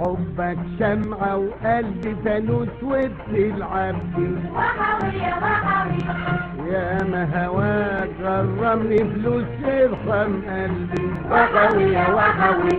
حبك شمعة وقلبي فانوس وبتلعب بيه وحوي وحوي يا ما هواك غرمني فلوس ارحم قلبي. وحوي يا وحوي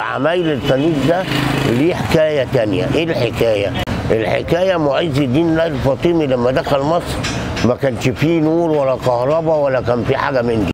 عمايل الفانوس ده ليه حكاية تانية. إيه الحكاية؟ الحكاية معز الدين الله الفاطمي لما دخل مصر ما كانش فيه نور ولا كهرباء ولا كان فيه حاجة من دي.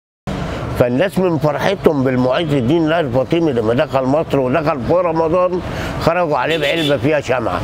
فالناس من فرحتهم بالمعز الدين الله الفاطمي لما دخل مصر ودخل في رمضان خرجوا عليه بعلبة فيها شمعة.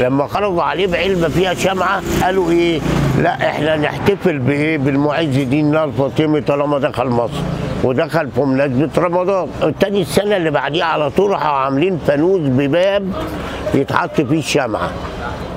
لما خرجوا عليه بعلبة فيها شمعة قالوا إيه؟ لا إحنا نحتفل بايه بالمعز الدين الله الفاطمي طالما دخل مصر ودخل في مناسبة رمضان. تاني السنة اللي بعديها على طول راحوا عاملين فانوس بباب يتحط فيه الشمعة.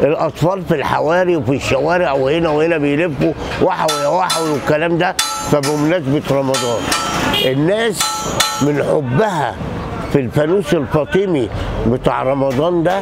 الأطفال في الحواري وفي الشوارع وهنا وهنا بيلفوا وحوي يا وحوي والكلام ده فبمناسبة رمضان الناس من حبها في الفانوس الفاطمي بتاع رمضان ده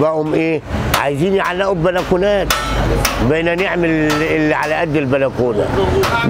بقوا إيه عايزين يعلقوا ببلكونات بقينا نعمل اللي على قد البلكونة.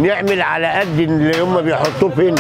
نعمل على قد اللي هم بيحطوه فين؟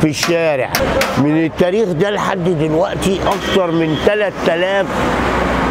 في الشارع. من التاريخ ده لحد دلوقتي أكتر من 3000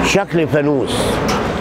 شكل فانوس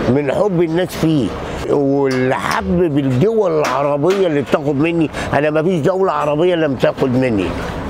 من حب الناس فيه. واللي حبب الدول العربية اللي بتاخد مني أنا ما فيش دولة عربية لم تاخد مني.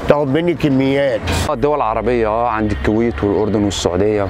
تاخد مني كميات. الدول العربية آه عند الكويت والأردن والسعودية.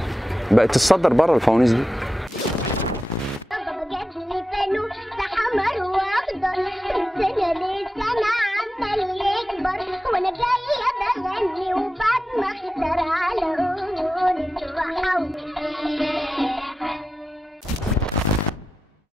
بقت تصدر بره الفوانيس دي. وأنا بغني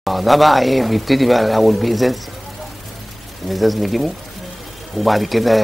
آه ده بقى إيه؟ بيبتدي بقى الأول بإزاز. الازاز نجيبه. وبعد كده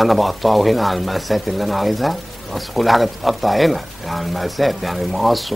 أنا بقطعه هنا على المقاسات اللي أنا عايزها. اصل كل حاجة بتتقطع هنا يعني المقاسات يعني المقص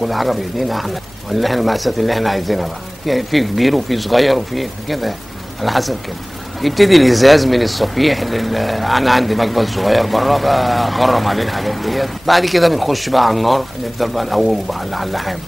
كل حاجة بإيدينا إحنا. اللي إحنا المقاسات اللي إحنا عايزينها بقى. في كبير وفي صغير وفي كده على حسب كده. يبتدي الإزاز من الصفيح لل... أنا عندي مكبس صغير بره بخرم عليه الحاجات ديت. بعد كده بنخش بقى على النار نفضل بقى نقومه بقى على اللحام.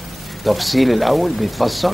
تفصيل الأول بيتفصل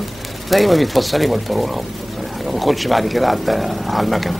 زي ما بيتفصلي بنطلون أو بيتفصلي حاجة. بيخش بعد كده على المكنة.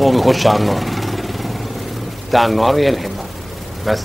هو بيخش على النار. بتاع النار يلحم بس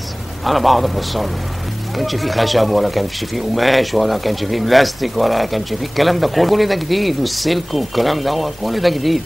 أنا بقعد افصله ما كانش فيه خشب ولا كانش فيه قماش ولا كانش فيه بلاستيك ولا كانش فيه الكلام ده. كله كل ده جديد والسلك والكلام ده كل ده جديد.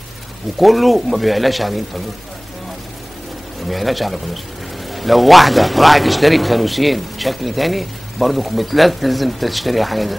وكله ما بيعلاش عليه الفلوس ما بيعلاش على فلوس لو واحدة راحت اشترت فانوسين شكل تاني برضو لازم تشتري حاجة زي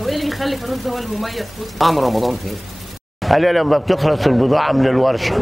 طب إيه اللي بيخلي الفانوس ده هو المميز؟ في وسط طعم رمضان فيه. أنا لما بتخلص البضاعة من الورشة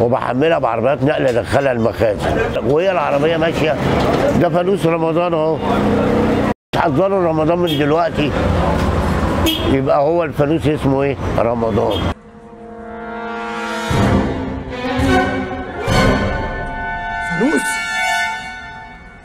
وبحملها بعربيات نقل أدخلها المخازن. وهي العربية ماشية. ده فانوس رمضان أهو. حضروا رمضان من دلوقتي. يبقى هو الفانوس اسمه إيه؟ رمضان. فلوس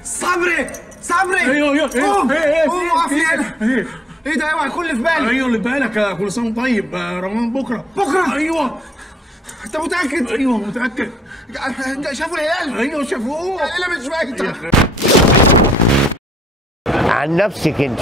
صبري صبري. أيوه أيوه إيه إيه قوم وقف لي هنا إيه؟ إيه ده؟ أوعى يكون اللي في بالي أيوه اللي بالك يا كل سنه وأنت طيب آه، رمضان بكرة. بكرة؟ أيوه. أنت متأكد؟ أيوه متأكد. أنت شافوا الهلال؟ أيوه شافوه. اللي مش باين عن نفسك أنت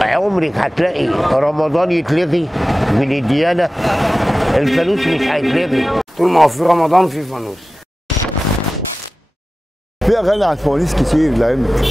عمرك هتلاقي رمضان يتلغي من الديانة؟ الفانوس مش هيتلغي. طول ما هو في رمضان في فانوس. في أغاني على الفوانيس كتير لعلمك.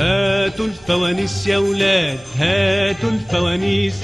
هاتوا الفوانيس يا ولاد هاتوا الفوانيس.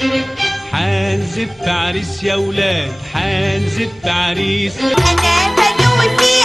حنزف عريس يا ولاد حنزف عريس أنا يوريني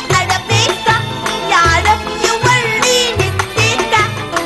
التيتا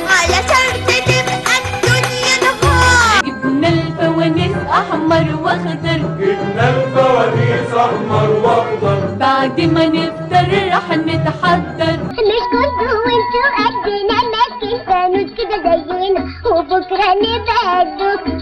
على شرط تبقى الدنيا نهار جبنا الفوانيس أحمر وأخضر. جبنا الفوانيس أحمر وأخضر. بعد ما نفطر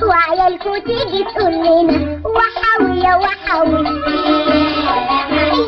وعيالكوا تيجي تقول لنا وحوي يا وحوي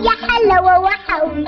يا حلاوة وحوي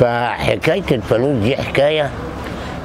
فحكاية الفانوس دي حكاية.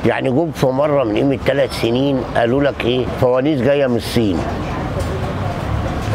يعني جم في مرة من قيمة ثلاث سنين قالوا لك إيه؟ فوانيس جاية من الصين.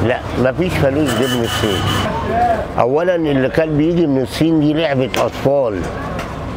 لا مفيش فانوس جاي من الصين. اولا اللي كان بيجي من الصين دي لعبة أطفال.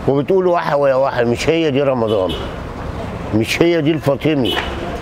وبتقولوا وحوي يا وحوي مش هي دي رمضان. مش هي دي الفاطمي.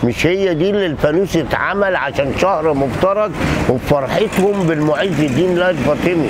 مش هي دي اللي الفانوس اتعمل عشان شهر مفترض وبفرحتهم بالمعز الدين الله الفاطمي.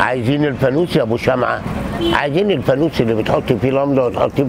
عايزين الفانوس يا أبو شمعة. عايزين الفانوس اللي بتحط فيه لمضه وتحطيه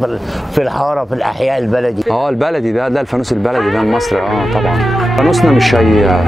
في الحارة في الأحياء البلدي. آه البلدي ده ده الفانوس البلدي ده المصري. آه طبعا. فانوسنا مش هي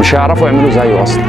مش هيعرفوا يعملوا زيه أصلا.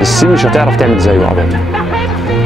الصين مش هتعرف تعمل زيه ابدا.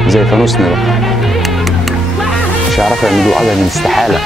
زي فانوسنا ده مش هيعرفوا يعملوه أبدا استحالة.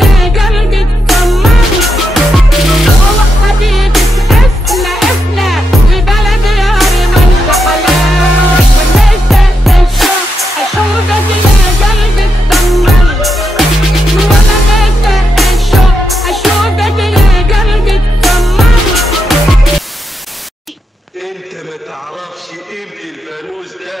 تعرفش قيمة الفانوس ده؟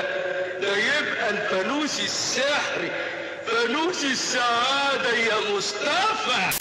ده يبقى الفانوس السحري. فانوس السعادة يا مصطفى.